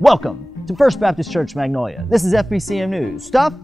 Welcome to First Baptist Church Magnolia. This is FBCM News. Stuff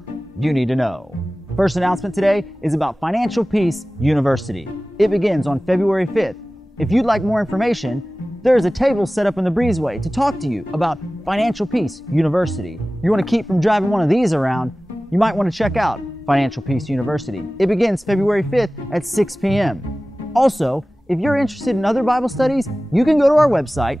you need to know. First announcement today is about Financial Peace University. It begins on February 5th. If you'd like more information, there is a table set up in the breezeway to talk to you about Financial Peace University. You want to keep from driving one of these around, you might want to check out Financial Peace University. It begins February 5th at 6 p.m. Also, if you're interested in other Bible studies, you can go to our website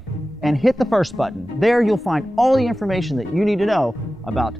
and hit the first button. There you'll find all the information that you need to know about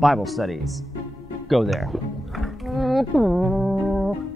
Bible studies. Go there.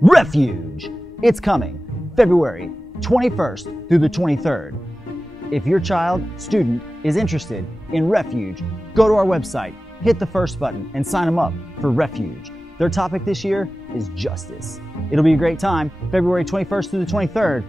Refuge! It's coming February 21st through the 23rd. If your child, student, is interested in Refuge, go to our website, hit the first button, and sign them up for Refuge. Their topic this year is justice. It'll be a great time, February 21st through the 23rd.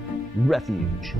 Refuge.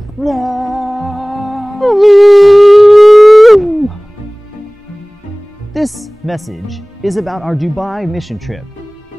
This message is about our Dubai mission trip.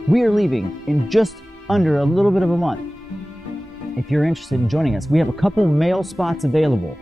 We are leaving in just under a little bit of a month. If you're interested in joining us, we have a couple male spots available.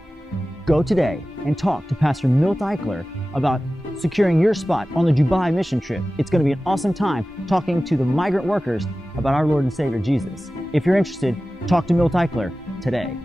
Go today and talk to Pastor Milt Eichler about securing your spot on the Dubai mission trip. It's going to be an awesome time talking to the migrant workers about our Lord and Savior Jesus. If you're interested, talk to Milt Eichler today.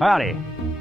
Howdy.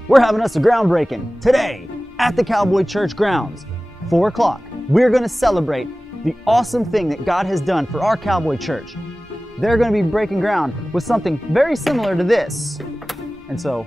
We're having us a groundbreaking today at the Cowboy Church grounds. 4 o'clock. We're going to celebrate the awesome thing that God has done for our Cowboy Church. They're going to be breaking ground with something very similar to this. And so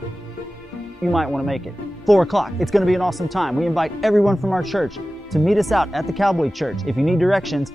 you might want to make it. 4 o'clock. It's going to be an awesome time. We invite everyone from our church to meet us out at the Cowboy Church. If you need directions,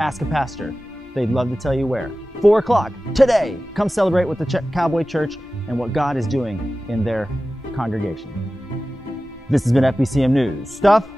ask a pastor. They'd love to tell you where. 4 o'clock today. Come celebrate with the Ch- Cowboy Church and what God is doing in their congregation. This has been FBCM News. Stuff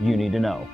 you need to know.